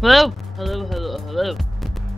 Hello, hello, hello, hello.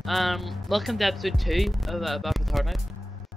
Um, welcome to episode two of uh, Battle with Hard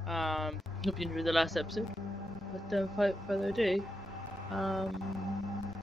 Um, hope you enjoyed the last episode. But uh, without further ado, um,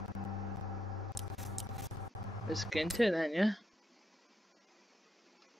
let's get into it then, yeah.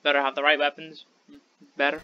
Better have the right weapons. Better.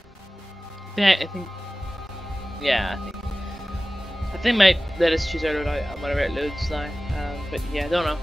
Yeah, I think. Yeah, I think. I think might let us choose our loadout whenever it loads now. Um, but yeah, I don't know.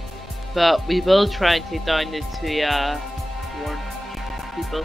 But we will try and take down the two uh, warn people.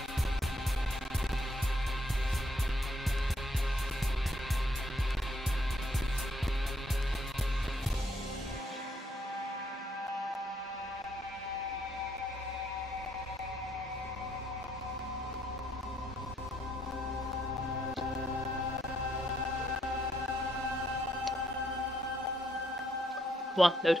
Come on, load.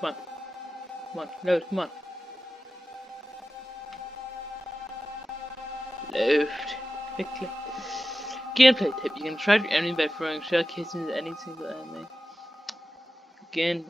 Come on. Come on, load, come on. Load. Quickly. Gameplay tip. You can trap your enemy by throwing shell casings at any single enemy. Again.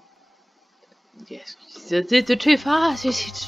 Yes. They're, they're too fast.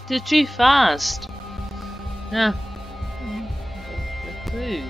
They're too fast. Yeah. Clues.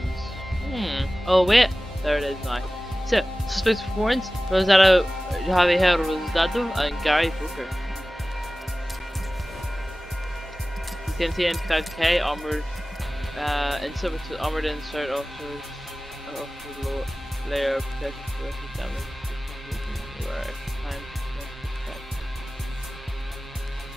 Hmm. Oh, wait. There it is now. So, suspects performance, Rosado Javier Rosado and Gary Booker. TNT MP5K armored uh, insert with armored insert offers offers low layer protection for damage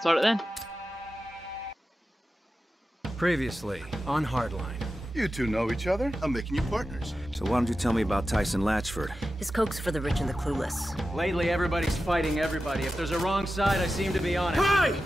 Start it then. Previously on Hardline. You two know each other. I'm making you partners. So why don't you tell me about Tyson Latchford? His coke's for the rich and the clueless. Lately, everybody's fighting everybody. If there's a wrong side, I seem to be on it. Hi!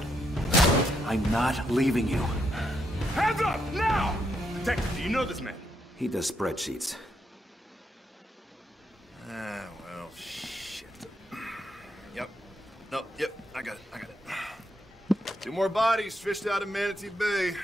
I'm not leaving you. Hands up, now! Detective, do you know this man? He does spreadsheets. Ah, well, shit. Yep. No, yep, I got it, I got it. Two more bodies fished out of Manatee Bay.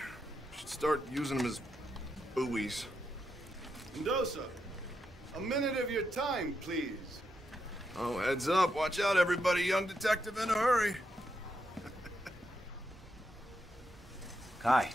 Should start using them as buoys. Mendoza, a minute of your time, please. Oh, heads up. Watch out, everybody. Young detective in a hurry. Khai,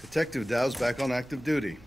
Detective Dao's back on active duty.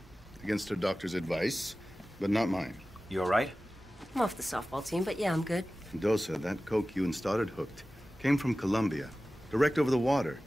Against her doctor's advice, but not mine. you alright? I'm off the softball team, but yeah, I'm good. Mendoza, that coke you and Stoddard hooked came from Colombia, direct over the water.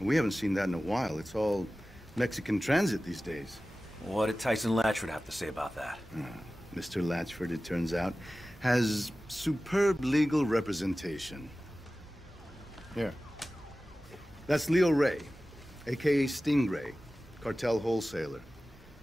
We haven't seen that in a while. It's all Mexican transit these days. What did Tyson Latchford have to say about that? Hmm. Mr. Latchford, it turns out, has superb legal representation. Here. That's Leo Ray, aka Stingray, cartel wholesaler.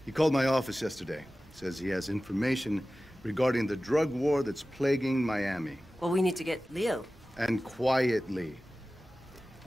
He called my office yesterday. Says he has information regarding the drug war that's plaguing Miami. Well, we need to get Leo. And quietly.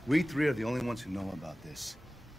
We three are the only ones who know about this.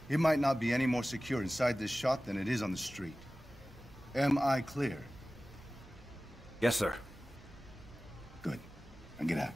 It might not be any more secure inside this shot than it is on the street. Am I clear? Yes, sir. Good. Now get out.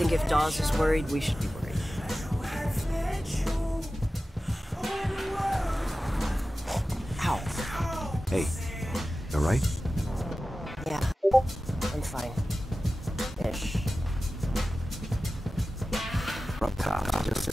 Think if Dawes is worried, we should be worried. Ow. Hey, you alright? Yeah, I'm fine. Ish. Up top, just...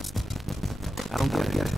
I don't get it.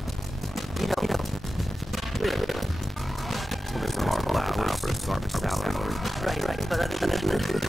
You know, you know. Well, there's a marble hour for a garbage salad. Right, right, but other than Okay,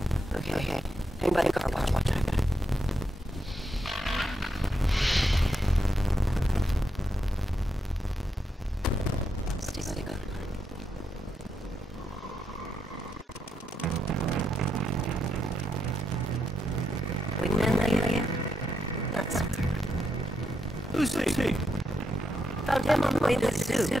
way to the zoo.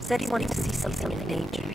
Said he wanted to see something in nature.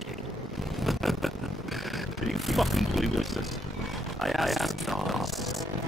Can you fucking believe this? I asked Dawn.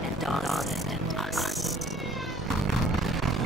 And Dawn said, us.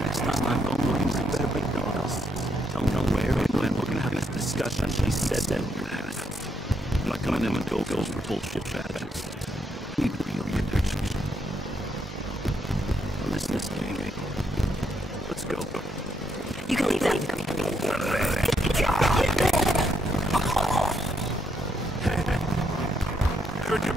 Next time I'm going for better big dogs. Don't know where and when we're gonna have this discussion. She said that we're gonna have it. I'm not coming in with go-go's for bullshit badges.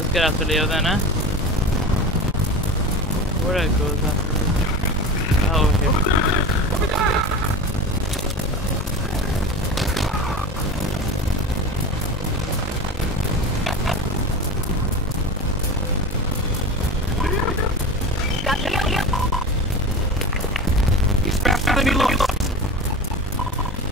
Let's get after Leo then, eh? Where do I go? Oh, here.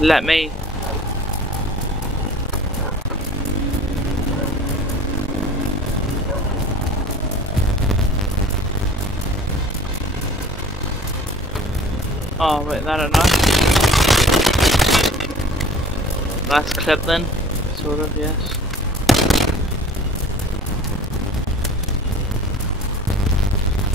Let me. Oh, wait, that enough? Last clip then? Sort of, yes.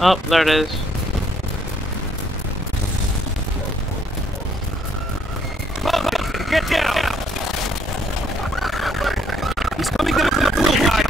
Oh, there it is. Get down! He's coming down from the pool side.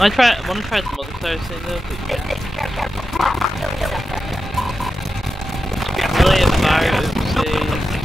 I try. I want to try the multiplayer but yeah. Really admire oopsie.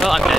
Well, I'm dead.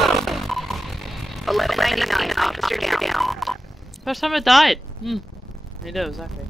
1199, officer down. First time I died. Hmm. I know exactly.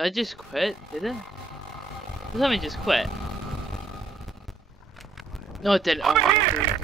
Did I just quit? Did it? That mean just quit? No, it didn't. It didn't.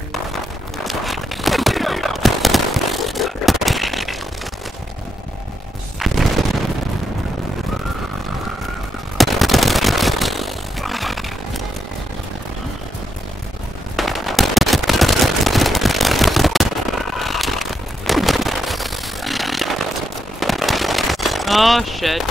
Oh shit.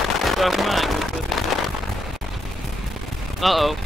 Uh oh.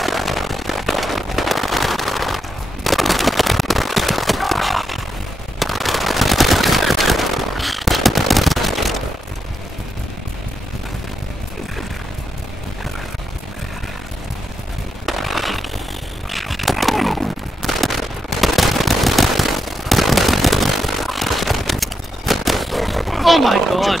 Oh my god.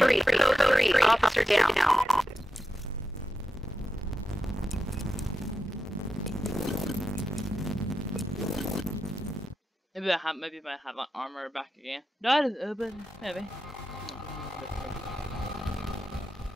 Three, three, three, officer down. Maybe I have maybe I have my armor back again. That is open, maybe.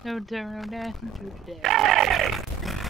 No turn no death to today.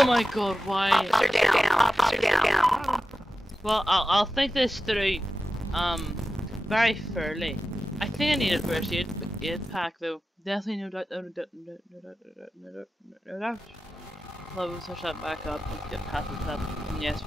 Oh my god, why? Officer down, officer down. Well, I'll, I'll think this through, um, very thoroughly. I think I need a first aid, aid pack though. Definitely no doubt, no doubt, no doubt, no doubt, no doubt, no doubt, no doubt. Well, we'll switch that back up and get past up. And yes.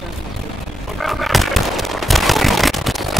One.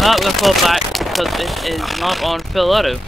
Oh, fall back because it is not on full auto.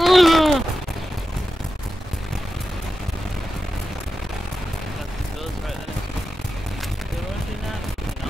Ugh. Those right then. Did I do that? No.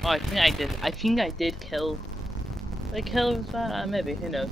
Oh, I think I did. I think I did kill. Did I kill that? Uh, maybe. Who knows?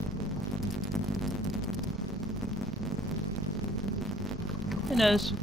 Who knows?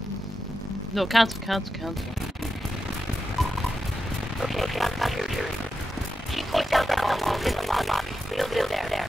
No, cancel, cancel, cancel. Okay, okay, I'm not here. She out that. We'll do there, there.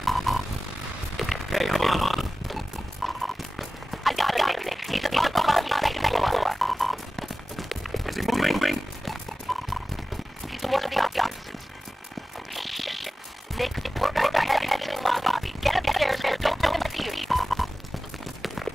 Okay, on, on.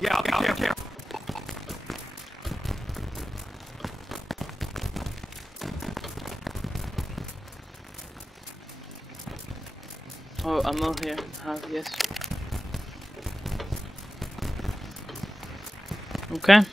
Yeah, okay, okay, okay. Oh, ammo here. Have yes. Okay.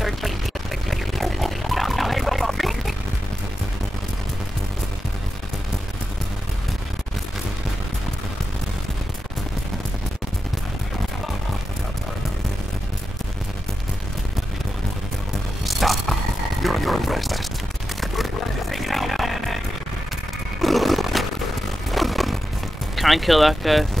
Can't kill that guy.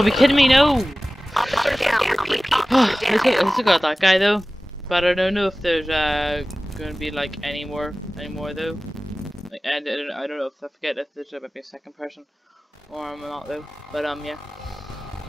Go be kidding me, no! okay. I still, I got that guy though, but I don't know if there's uh gonna be like any more, any more though. Like, and I don't, I don't know if I forget if there's gonna be a second person, or I'm not though. But um, yeah.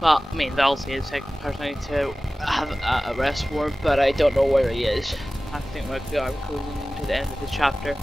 Well, I mean, Velcy is like personally to have a rest warrant, but I don't know where he is. I think we are closing to the end of the chapter.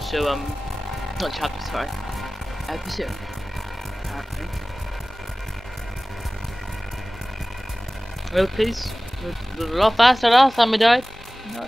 So um, not chapter, sorry, episode. Well, please, a lot faster last time we died. No.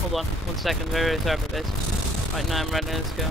Hold on, one second, very, very sorry about this. Right now I'm ready, let's go.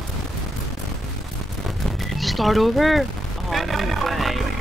Start over? Oh, no way.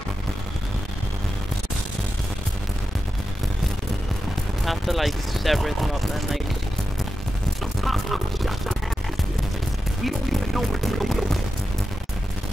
Have to them up then, like. We don't even know where to go.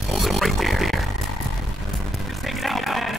Hold it right there. Just it out, man.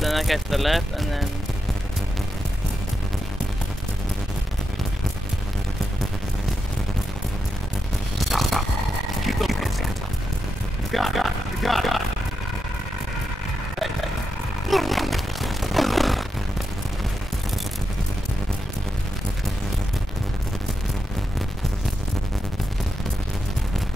Then I get to the left and then. Got it. Got it.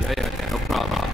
Yeah, yeah, yeah, no problem.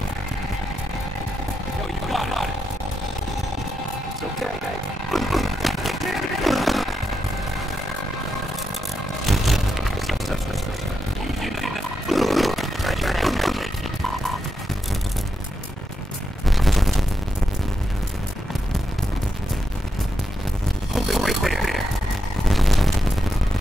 Yo, you got it. It's okay. Hold it right there.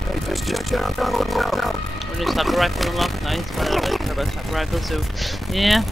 Hey, just check it out. No, no, no. When you sniper rifle unlocked, nice, but I don't care about sniper rifle, so yeah.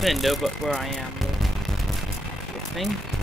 Didn't know but where I am though. I think.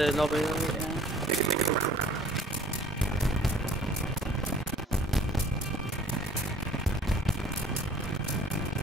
Guy there at the lobby though, yeah. It, take it, take it.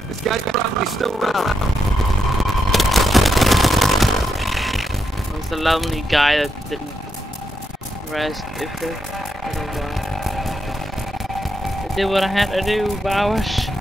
This guy's probably still around. Was the lonely guy that didn't rest if the little while. I did what I had to do, Bowers.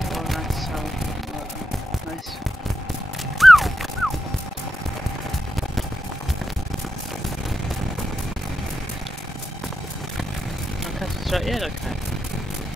Yet? Okay.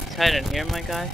It's hiding here, my guy.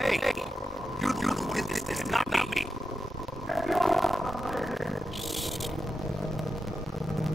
Hey, you, did this, this is not me.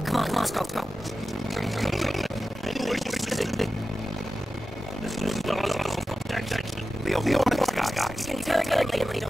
Come on, let's go, go.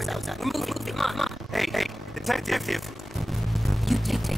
Outside. We're moving, moving, on, on. Hey, hey, detective. You take, take.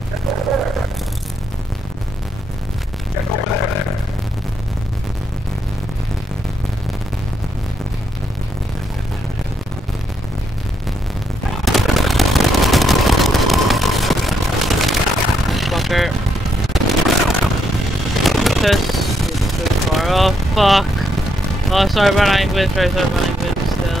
Sorry about language, very sorry still.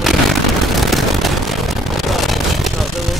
Shot the wall.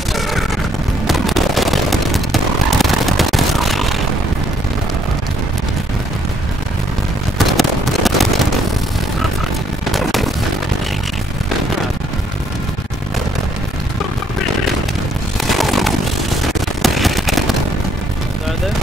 Are there?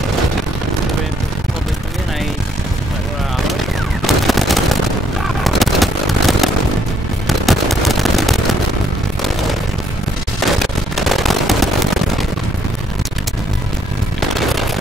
Probably probably coming in. I might want to have a look.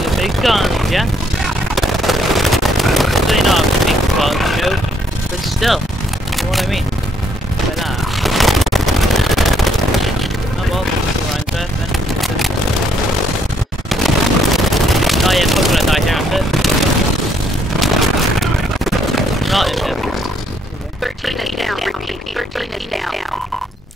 The big guns, yeah? Certainly not big guns, you know? But still, you know what I mean? By that.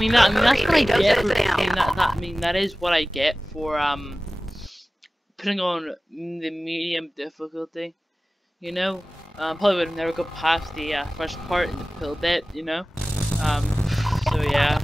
Mean that. I mean that's what I get for. I mean that. That. I mean that is what I get for um putting on the medium difficulty. You know, um, probably would have never got past the uh, first part in the pill bit. You know, um. So yeah.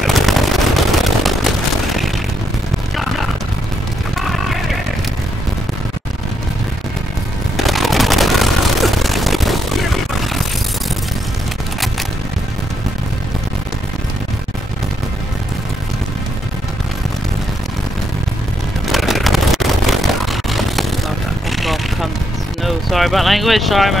Sorry about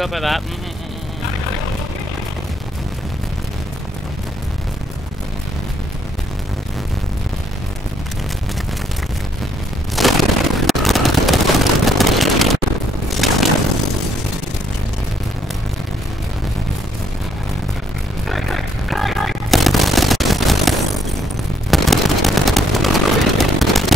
forgot about that.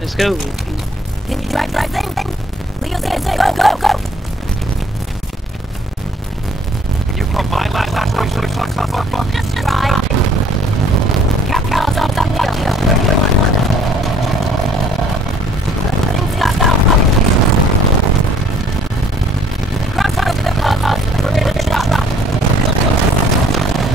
Let's go. Can you drive, drive, thing? Leo says, go, go, go. You come by last last week, so the clock's not fuck fuck. Just drive.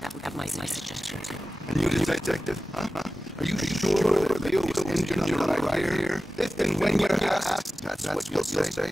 That be my, suggestion too. And you, detective, uh-huh. Are you sure Leo was injured on the? If and when you're asked, that's what you'll say.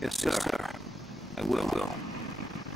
Yes, sir. I will, will.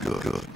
Good. Good.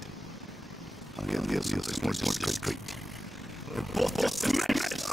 I'll get Leo Leo's more both just a mess.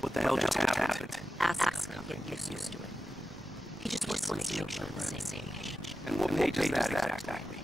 What the hell just happened? Ask Scum get used to it. He just wants to make sure we're on the same page. And exactly?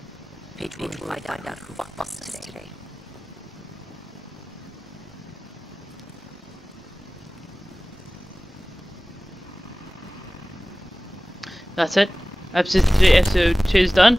Find out who today. That's it. Episode three, episode two is done.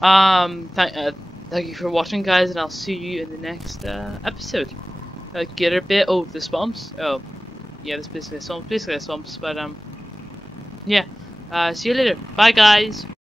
Um, thank, uh, thank you for watching, guys, and I'll see you in the next uh, episode. Uh, get a bit. Oh, the swamps. Oh, yeah, this basically swamps. Basically swamps, but um, yeah. Uh, see you later. Bye, guys.